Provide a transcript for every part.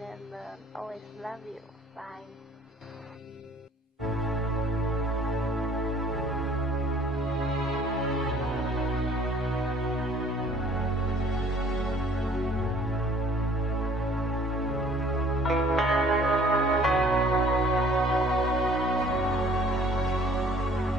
and uh, always love you. Bye.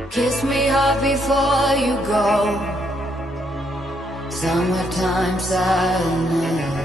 Kiss me hard before you go. Summertime sadness.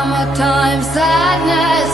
summertime, sadness.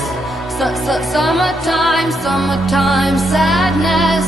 Su- su- Summertime, summertime sadness.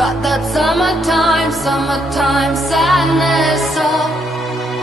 Got that summertime, summertime sadness. Oh,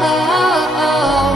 Oh, oh.